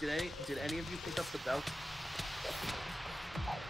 Did any did any of you pick up the belt?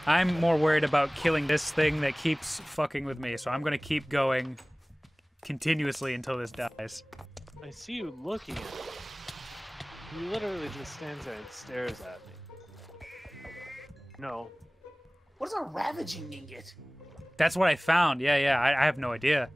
I'm more worried about killing this thing that keeps fucking with me, so I'm gonna keep going continuously until this dies. I see you looking at it. He literally just stands there and stares at me. No. What is a ravaging ingot? That's what I found. Yeah, yeah. I, I have no idea.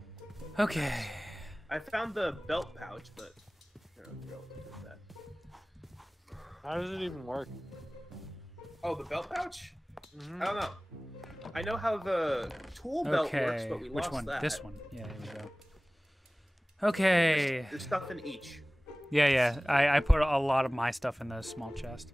Okay. I found the belt pouch, but I don't know if you're able to do that. How does it even work? Oh, the belt pouch? Mhm. I don't know. I know how the tool belt Okay. works, but we Which lost one? that. This one. Yeah, here we go. Okay. There's stuff in each. Yeah, yeah. I, I put a lot of my stuff in the small chest.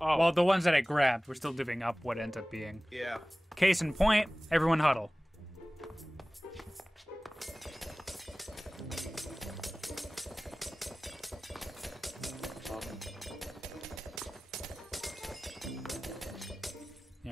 Oh, Well, the ones that I grabbed, we're still divvying up what ends up being. Yeah. Case in point, everyone huddle.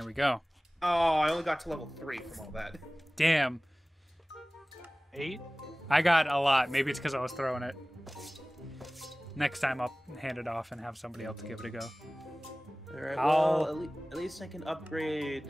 We go. Oh, I only got to level three from all that. Damn. eight? I got a lot. Maybe it's because I was throwing it. Next time I'll hand it off and have somebody else give it a go. All right. I'll- Well, at, le- at least I can upgrade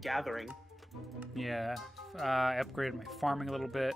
gathering. Yeah, uh, I upgraded my farming a little bit.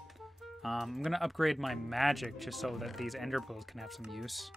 Um, I'm gonna upgrade my magic just so that these ender pearls can have some use.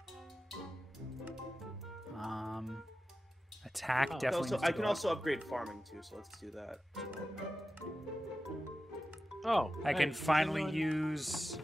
Um, attack Oh. definitely. Also, needs to I can up. also upgrade farming too, so let's do that. Oh. I can finally anyone- use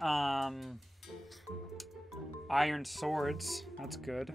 um iron swords. That's good.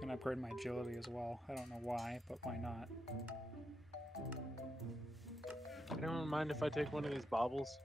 Gonna upgrade my agility as well. I don't know why, but why not? Anyone mind if I take one of these baubles?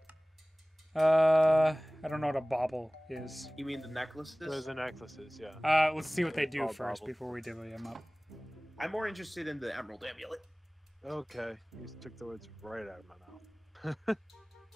Uh, I don't know what a bauble is. You mean the necklaces? Those are necklaces, yeah. Uh, let's see what they do Oh, first bauble. before we divvy them up. I'm more interested in the emerald amulet. Okay, you just took the words right out of my mouth.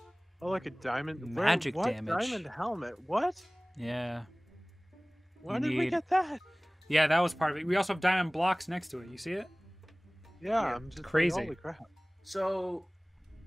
oh, like a diamond. where- Magic what? damage. Diamond helmet. What? Yeah. When You did we get that? Yeah, that was part of it. We also have diamond blocks next to it. You see it? Yeah, Yeah, I'm just like, crazy. Holy crap! So,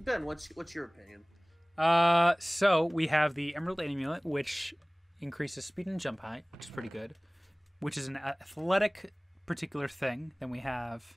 Ben, what's what's your opinion? Uh, so we have the Emerald Amulet, which increases speed and jump height, which is pretty good. Which is an athletic particular thing. Then we have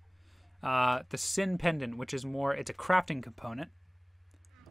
uh, the Sin Pendant, which is more. It's a crafting component,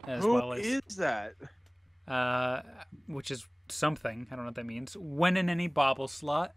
as Who well as is that? uh, which is something. I don't know what that means. When in any bauble slot,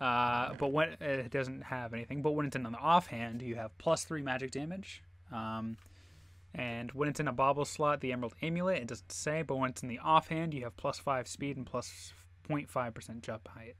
uh, but when it doesn't have anything. But when it's in an offhand, you have plus three magic damage. Um, and when it's in a bauble slot, the Emerald Amulet, it doesn't say. But when it's in the offhand, you have plus five speed and plus plus 0.5 percent jump height.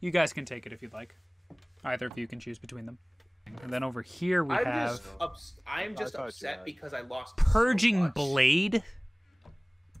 You guys can take it if you'd like. Either of you can choose between them. And then over here we I'm have just ups- I'm just thought upset because I lost. so Purging much. Blade.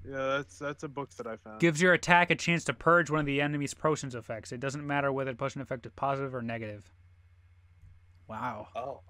Yeah, that's that's a book that I found. Gives your attack a chance to purge one of the enemy's potions effects. It doesn't matter whether the potion effect is positive or negative. Wow. Oh,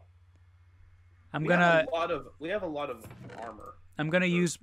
I'm we gonna have a lot of we have a lot of armor. I'm gonna use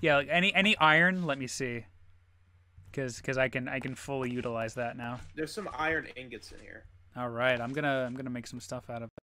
yeah, like any any iron, let me see. Cuz cuz I can I can fully utilize that now. There's some iron ingots in here. All right, I'm going to I'm going to make some stuff out of it.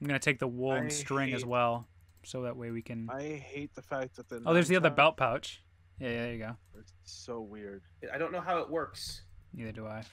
I'm going to take the wool and I string as well so that way we can I hate the fact that the Oh, there's the other belt pouch. Yeah, yeah, there you go. is so weird. I don't know how it works. Neither do I.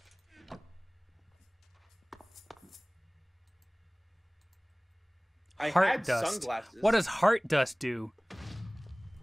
I Heart had dust. sunglasses. What does heart dust do?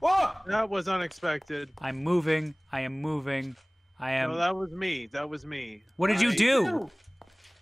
Whoa! That was unexpected. I'm moving. I am moving. I am no, that was me. That was me. What did you I- do?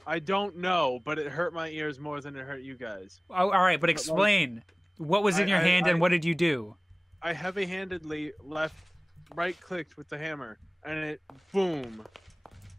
I don't know, but it hurt my ears more than it hurt you guys. Oh, all right, but like- explain. What was in I- your I- hand and what did you do? I heavy-handedly left, right-clicked with the hammer, and it boom.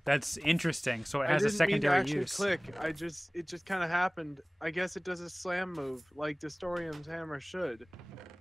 That's interesting. So it has a didn't mean to secondary actually use. click. I just it just kind of happened. I guess it does a slam move like Distorium's hammer should.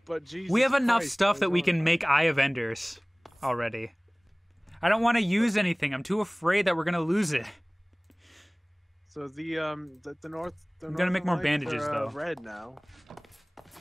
But Jesus We have enough Christ, stuff that we can make Eye of Enders already. I don't want to use anything. I'm too afraid that we're gonna lose it. So the um the, the north. The I'm gonna make more bandages, are, uh, though. Red now.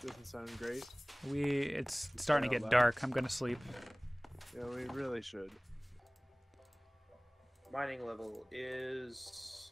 Doesn't sound great. We it's starting to get dark. I'm gonna sleep. Yeah, we really should. Mining level is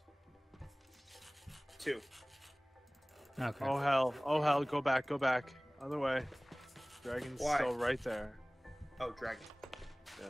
two. Okay. Oh hell! Oh hell! Go back! Go back! Other way. Dragon's Why? still right there. Oh, dragon. Yeah.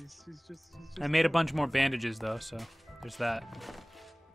He's, he's just, he's just I made a bunch more bandages though, so there's that.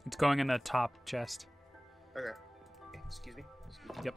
It's going in the top chest. Okay. Excuse me. Excuse me. Yep.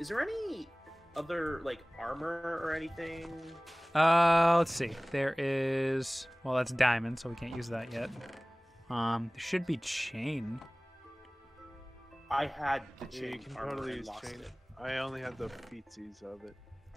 Is there any other like armor or anything? Uh, let's see. There is. Well, that's diamond, so we can't use that yet. Um, there should be chain. I had the Yeah, chain you can armor totally and use lost chain. it. I only had the feetsies of it.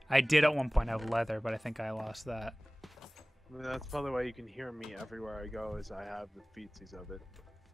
I did at one point have leather, but I think I lost that. I mean, that's probably why you can hear me everywhere I go, is I have the feetsies of it.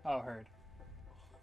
Oh, heard.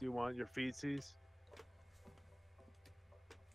Do you want your feetsies?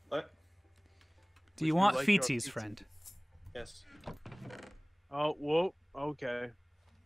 What? Do you Would you want like feetsies, feetsies? friend? Yes. Oh, whoa. Okay.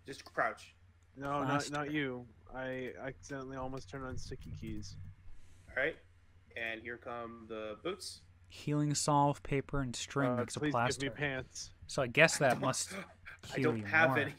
Just crouch. No, not Faster. not you. I accidentally almost turned on sticky keys. All right. And here come the boots. Healing salve, paper, and string Uh, makes a please plaster. give me pants. So I guess that must I heal don't you have more. any.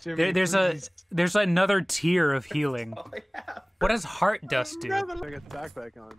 Jimmy, There, there's a there's another tier of healing. All I have. What does heart dust do? I got the backpack on.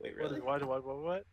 Wait, What- really? What? What? What? What?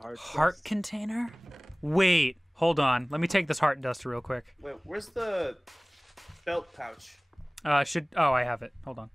Heart. Heart dust. container? Wait, hold on. Let me take this heart dust real quick. Wait, where's the belt pouch? Uh, should oh I have it. Hold on.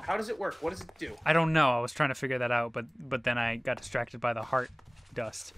How does it work? What does it do? I don't know. I was trying to figure that out, but but then I got distracted by the heart dust.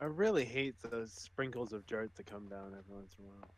I really hate those sprinkles of dirt that come down every once in a while.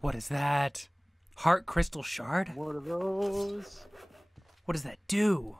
What is that? Heart crystal shard? What are those? What does that do?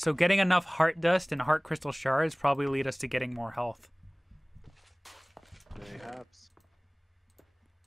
So getting enough heart dust and heart crystal shards probably lead us to getting more health.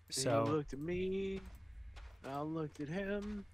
He So looked at me. I looked at him.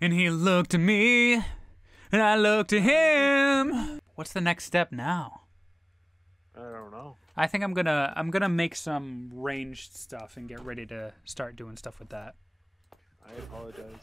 and he looked at me and I looked at him. What's the next step now? I don't know. I think I'm gonna I'm gonna make some ranged stuff and get ready to start doing stuff with that. I apologize.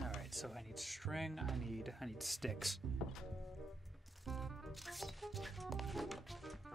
All right, so I need string. I need I need sticks.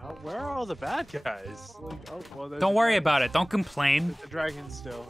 Oh, where are all the bad guys? Like, oh, well, Don't worry dragon. about it. Don't complain. There's the dragon still.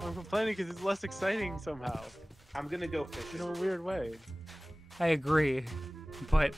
I'm complaining because it's less exciting somehow. I'm gonna go fishing. In a weird way. I agree, but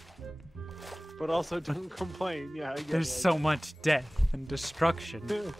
But also don't complain. Yeah, I get there's it. so much death and destruction. Do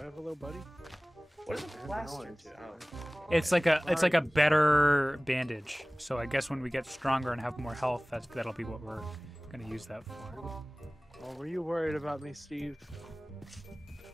I have a little buddy? What is a plaster? to-. It's like a it's like a better bandage. So I guess when we get stronger and have more health, that's that'll be what we're gonna use that for. Oh, were you worried about me, Steve?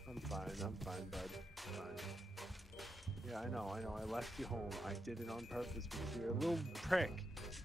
I'm fine. I'm fine, bud. I'm fine. Yeah, I know. I know. I left you home. I did it on purpose because you're a little prick.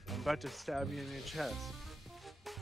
I'm about to stab you in your chest.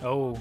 Oh,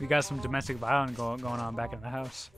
we got some domestic violence going going on back in the house.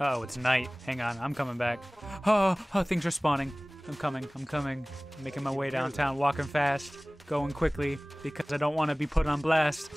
Oh, it's night. Hang on, I'm coming back. Oh, oh, things are spawning. I'm coming. I'm coming. I'm making my way downtown, walking fast, going quickly because I don't want to be put on blast.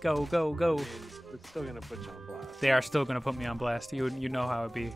Go, go, I go. mean, it's still gonna put you on blast. They are still gonna put me on blast. You you know how it be.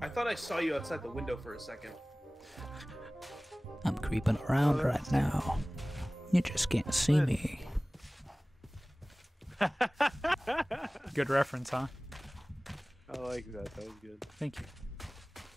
I thought I saw you outside the window for a second. I'm creeping around right now. You just can't see me. Good reference, huh? I like that. That was good. Thank you.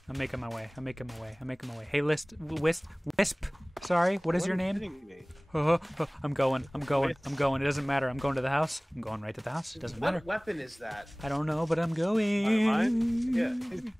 I'm making my way. I'm making my way. I'm making my way. Hey, list, wisp, wisp. Sorry, what is What your name? Oh, oh, oh, I'm going. I'm going. I'm going. It doesn't matter. I'm going to the house. I'm going right to the house. It doesn't What matter. What weapon is that? I don't know, but I'm going. mine? Yeah.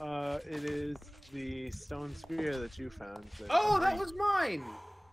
Uh, it is the stone spear that you found. that- Oh, that was mine.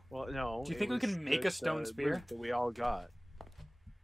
Well, no. Do you think we can make a stone the spear? That we all got.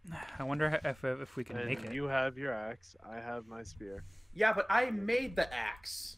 I wonder if if we can and make it. you have your axe. I have my spear. Yeah, but I made the axe.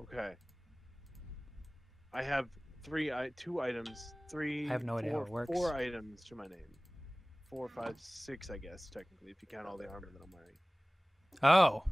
Okay. I have three, I two items. Three. I have no idea how four- it works. Four items to my name. Four, five, six, I guess technically, if you count all the armor that I'm wearing. Oh,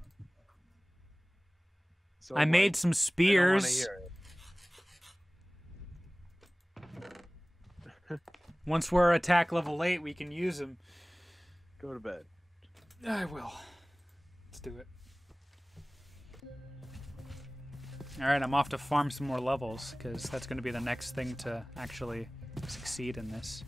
So I made like, some I don't spears. Once we're attack level eight, we can use them. Go to bed. I will. Let's do it. Alright, I'm off to farm some more levels, because that's going to be the next thing to actually succeed in this.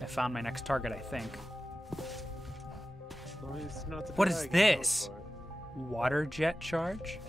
I found my next target, I think. What is this? Water jet charge?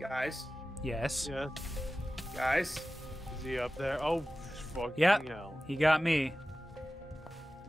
Guys? Yes? Yeah. Guys? Is he up there? Oh, fucking yeah. hell. He got me.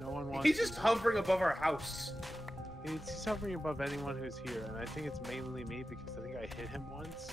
No one wants. He's just hovering above our house. He's, he's hovering above anyone who's here, and I think it's mainly me because I think I hit him once,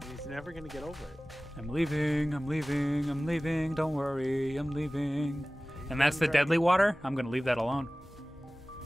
and he's never gonna get over it. I'm leaving. I'm leaving. I'm leaving. Don't worry. I'm leaving. And that's the deadly water. I'm gonna leave that alone.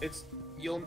It's you'll.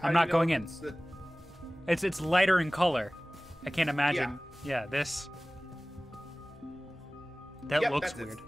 I'm not you know going in. it's the- It's it's lighter in color. I can't imagine. Yeah, yeah this. That Yep, looks weird. it.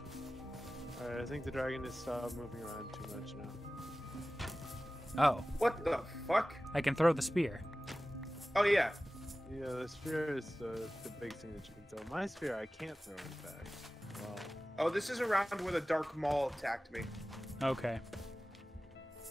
Weird. Alright, I think the dragon has stopped moving around too much now. Oh, What the fuck? I can throw the spear. Oh yeah. Yeah, the spear is the, the big thing that you can throw. My spear, I can't throw in fact. Well, Oh, this is around where the dark maul attacked me. Okay.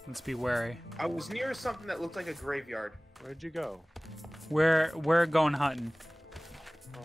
Let's be wary. I was near something that looked like a graveyard. where'd you go? We're we're going hunting.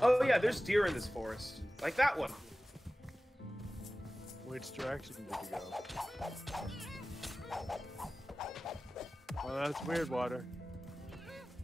Oh yeah, there's deer in this forest. Like that one. Which direction did you go? Well, that's weird water.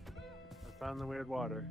I found the weird water.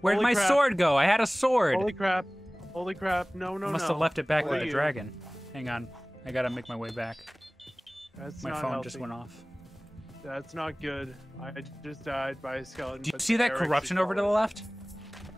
Where'd Holy my crap. sword go? I had a sword. Holy crap! Holy crap! No, no, I must no. have left it back What with the dragon. Hang on. I gotta make my way back. That's My not phone healthy. just went off. That's not good. I just died by a skeleton. Do you see that corruption over to the left?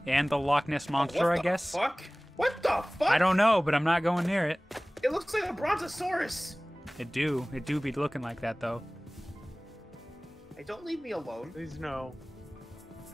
And the Loch Ness Oh, monster, what I the guess. Fuck? What the fuck? I don't know, but I'm not going near it. It looks like a brontosaurus. It do. It do be looking like that though. Hey, don't leave me alone. Please no.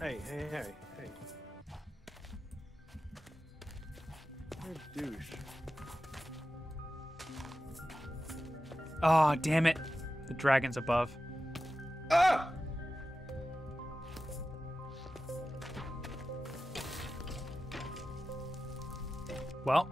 Hey, hey, hey, hey. You're a douche. Oh, damn it. The dragon's above. Ah! Well,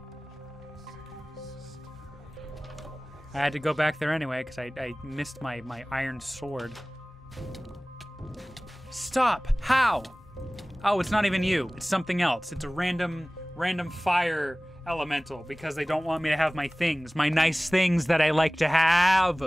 I had to go back there anyway because I, I missed my, my iron sword. Stop! How? Oh, it's not even you. It's something else. It's a random random fire elemental because they don't want me to have my things, my nice things that I like to have.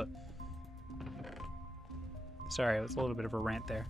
Sorry, it was a little bit of a rant there.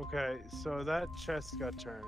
Okay, so that chest got turned.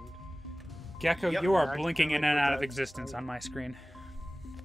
Gecko, Yep. you are I blinking in and out of existence on my screen.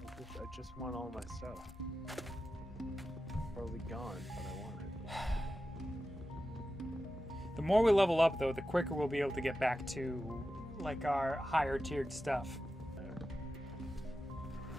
I just- I just want all my stuff. Probably gone, but I want it. The more we level up, though, the quicker we'll be able to get back to like our higher tiered stuff.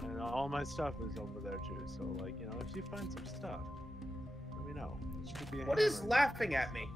And all my stuff is over there too. So like, you know, if you find some stuff, let me know. Be a What is hammer. laughing at me?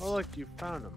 Oh look, you found them.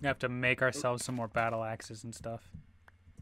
We have to make ourselves some more battle axes and stuff.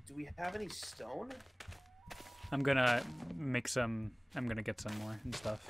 Do we have any stone? I'm gonna make some. I'm gonna get some more and stuff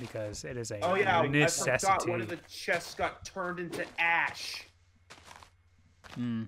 because it is a Oh yeah, I necessity. forgot one of the chests got turned into ash. Hmm.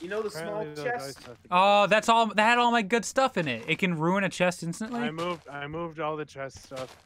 You know the small Apparently those chest? dice have to- Oh, that's all. That had all my good stuff in it. It can ruin a chest instantly. I moved. I moved all the chest stuff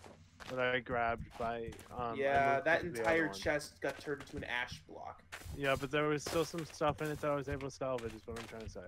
that I grabbed by. Um, yeah, that it to the entire chest got turned into an ash block. Yeah, but there was still some stuff in it that I was able to salvage. Is what I'm trying to say.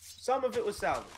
Some of it was salvaged.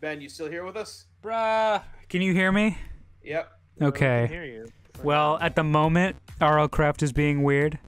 Ben, you still here with us? Bruh, can you hear me? Yep. I can Okay. hear you. Well, at the moment, RL Craft is being weird.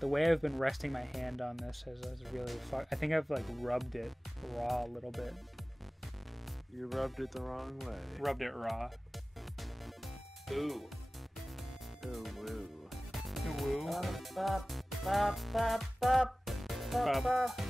The way I've been resting my hand on this has, has really fuck. I think I've like rubbed it raw a little bit. you rubbed it the wrong way. Rubbed it raw. Ooh. Ooh, woo. Woo. Bop, bop, bop, bop, bop, bop.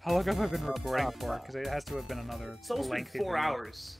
How long have I been recording for? Because it has to have been another It's almost been four video. hours.